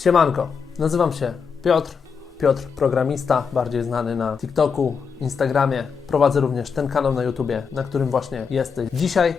Siemanko, nazywam się Piotr. Piotr, programista, bardziej znany na TikToku, Instagramie. Prowadzę również ten kanał na YouTubie, na którym właśnie jesteś. Dzisiaj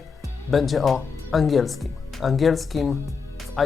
będzie o angielskim. Angielskim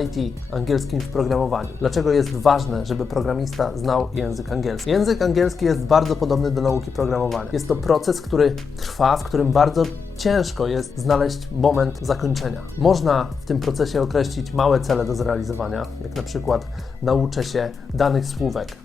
IT, angielskim w programowaniu. Dlaczego jest ważne, żeby programista znał język angielski? Język angielski jest bardzo podobny do nauki programowania. Jest to proces, który trwa, w którym bardzo ciężko jest znaleźć moment zakończenia. Można w tym procesie określić małe cele do zrealizowania, jak na przykład nauczę się danych słówek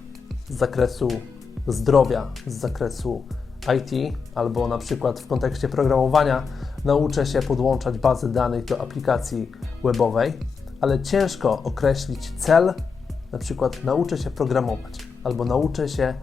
z zakresu zdrowia, z zakresu IT, albo na przykład w kontekście programowania nauczę się podłączać bazę danych do aplikacji webowej, ale ciężko określić cel, na przykład nauczę się programować, albo nauczę się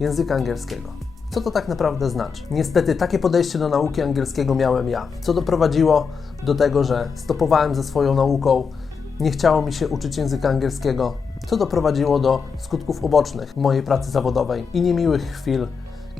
języka angielskiego. Co to tak naprawdę znaczy? Niestety takie podejście do nauki angielskiego miałem ja, co doprowadziło do tego, że stopowałem ze swoją nauką, nie chciało mi się uczyć języka angielskiego, co doprowadziło do skutków ubocznych mojej pracy zawodowej i niemiłych chwil,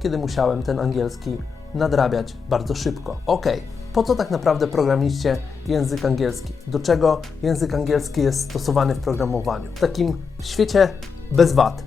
kiedy musiałem ten angielski nadrabiać bardzo szybko. Ok, po co tak naprawdę programiście język angielski? Do czego język angielski jest stosowany w programowaniu? W takim świecie bez wad.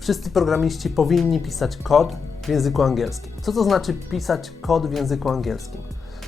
Wszyscy programiści powinni pisać kod w języku angielskim. Co to znaczy pisać kod w języku angielskim?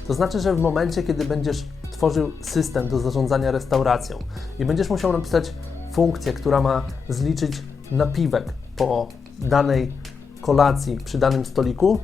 To znaczy, że w momencie, kiedy będziesz tworzył system do zarządzania restauracją i będziesz musiał napisać funkcję, która ma zliczyć napiwek po danej kolacji przy danym stoliku,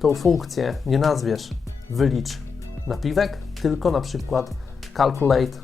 tą funkcję nie nazwiesz wylicz napiwek, tylko na przykład calculate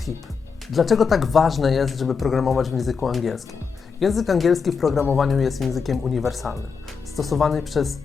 tip. Dlaczego tak ważne jest, żeby programować w języku angielskim? Język angielski w programowaniu jest językiem uniwersalnym, stosowany przez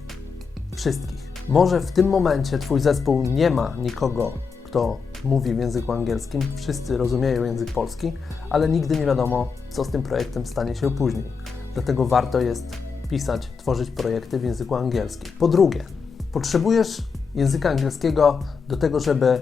wszystkich. Może w tym momencie Twój zespół nie ma nikogo, kto mówi w języku angielskim, wszyscy rozumieją język polski, ale nigdy nie wiadomo, co z tym projektem stanie się później. Dlatego warto jest pisać, tworzyć projekty w języku angielskim. Po drugie, potrzebujesz języka angielskiego do tego, żeby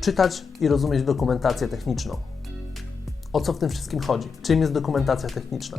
czytać i rozumieć dokumentację techniczną. O co w tym wszystkim chodzi? Czym jest dokumentacja techniczna?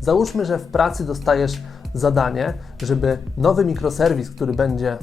Załóżmy, że w pracy dostajesz zadanie, żeby nowy mikroserwis, który będzie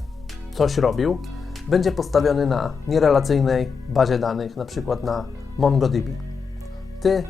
coś robił, będzie postawiony na nierelacyjnej bazie danych, na przykład na MongoDB. Ty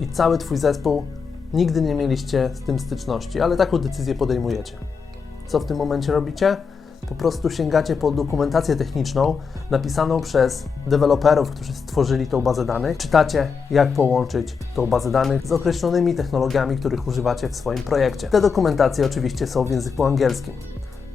i cały Twój zespół nigdy nie mieliście z tym styczności, ale taką decyzję podejmujecie. Co w tym momencie robicie? Po prostu sięgacie po dokumentację techniczną napisaną przez deweloperów, którzy stworzyli tą bazę danych. Czytacie, jak połączyć tą bazę danych z określonymi technologiami, których używacie w swoim projekcie. Te dokumentacje oczywiście są w języku angielskim.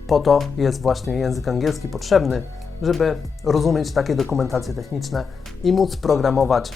Po to jest właśnie język angielski potrzebny, żeby rozumieć takie dokumentacje techniczne i móc programować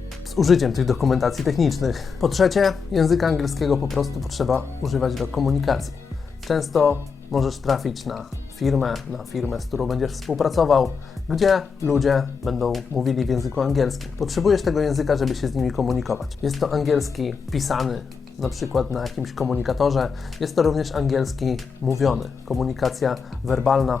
z użyciem tych dokumentacji technicznych. Po trzecie, języka angielskiego po prostu potrzeba używać do komunikacji. Często możesz trafić na firmę, na firmę, z którą będziesz współpracował, gdzie ludzie będą mówili w języku angielskim. Potrzebujesz tego języka, żeby się z nimi komunikować. Jest to angielski pisany, na przykład na jakimś komunikatorze. Jest to również angielski mówiony, komunikacja werbalna,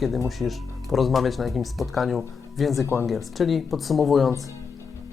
kiedy musisz porozmawiać na jakimś spotkaniu w języku angielskim. Czyli podsumowując,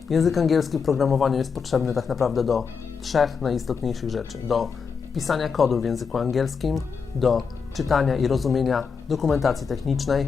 język angielski w programowaniu jest potrzebny tak naprawdę do trzech najistotniejszych rzeczy: do pisania kodu w języku angielskim, do czytania i rozumienia dokumentacji technicznej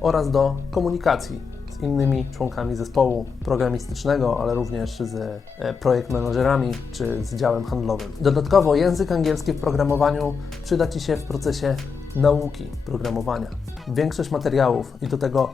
oraz do komunikacji z innymi członkami zespołu programistycznego, ale również z e, projekt managerami czy z działem handlowym. Dodatkowo język angielski w programowaniu przyda Ci się w procesie nauki programowania. Większość materiałów i do tego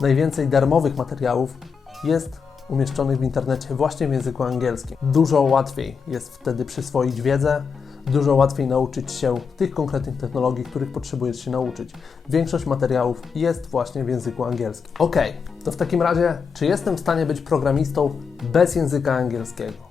najwięcej darmowych materiałów jest umieszczonych w internecie właśnie w języku angielskim. Dużo łatwiej jest wtedy przyswoić wiedzę, dużo łatwiej nauczyć się tych konkretnych technologii, których potrzebujesz się nauczyć. Większość materiałów jest właśnie w języku angielskim. Ok, to w takim razie, czy jestem w stanie być programistą bez języka angielskiego?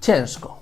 Ciężko.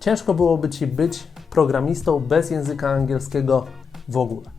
Ciężko byłoby Ci być programistą bez języka angielskiego w ogóle.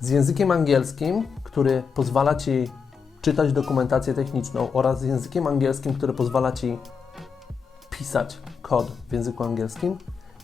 Z językiem angielskim, który pozwala Ci czytać dokumentację techniczną oraz z językiem angielskim, który pozwala Ci pisać kod w języku angielskim,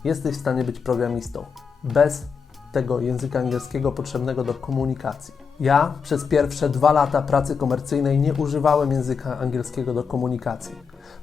jesteś w stanie być programistą bez tego języka angielskiego potrzebnego do komunikacji. Ja przez pierwsze dwa lata pracy komercyjnej nie używałem języka angielskiego do komunikacji.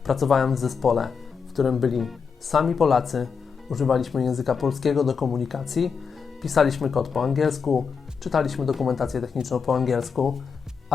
Pracowałem w zespole, w którym byli sami Polacy, używaliśmy języka polskiego do komunikacji, pisaliśmy kod po angielsku, czytaliśmy dokumentację techniczną po angielsku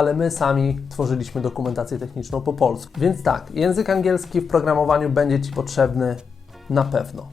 ale my sami tworzyliśmy dokumentację techniczną po polsku. Więc tak, język angielski w programowaniu będzie Ci potrzebny na pewno.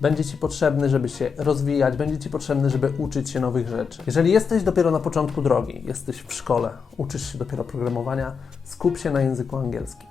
Będzie Ci potrzebny, żeby się rozwijać, będzie Ci potrzebny, żeby uczyć się nowych rzeczy. Jeżeli jesteś dopiero na początku drogi, jesteś w szkole, uczysz się dopiero programowania, skup się na języku angielskim.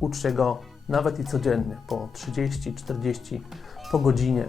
Ucz się go nawet i codziennie, po 30, 40, po godzinie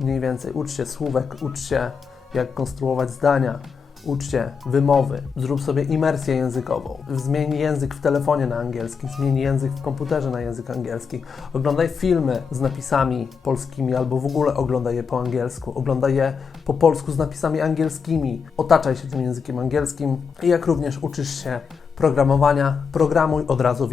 mniej więcej. Ucz się słówek, ucz się jak konstruować zdania, ucz się wymowy, zrób sobie imersję językową, zmień język w telefonie na angielski, zmień język w komputerze na język angielski, oglądaj filmy z napisami polskimi albo w ogóle oglądaj je po angielsku, oglądaj je po polsku z napisami angielskimi, otaczaj się tym językiem angielskim. I jak również uczysz się programowania, programuj od razu w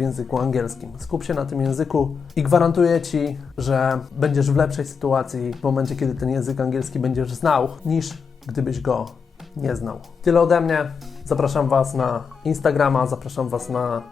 języku angielskim. Skup się na tym języku i gwarantuję Ci, że będziesz w lepszej sytuacji w momencie, kiedy ten język angielski będziesz znał, niż gdybyś go nie znał. Tyle ode mnie. Zapraszam Was na Instagrama, zapraszam Was na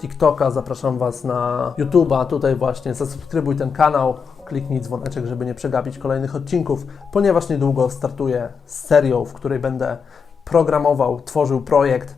TikToka, zapraszam Was na YouTube'a. Tutaj właśnie zasubskrybuj ten kanał, kliknij dzwoneczek, żeby nie przegapić kolejnych odcinków, ponieważ niedługo startuję z serią, w której będę programował, tworzył projekt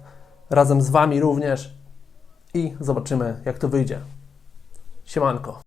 razem z Wami również i zobaczymy, jak to wyjdzie. Siemanko.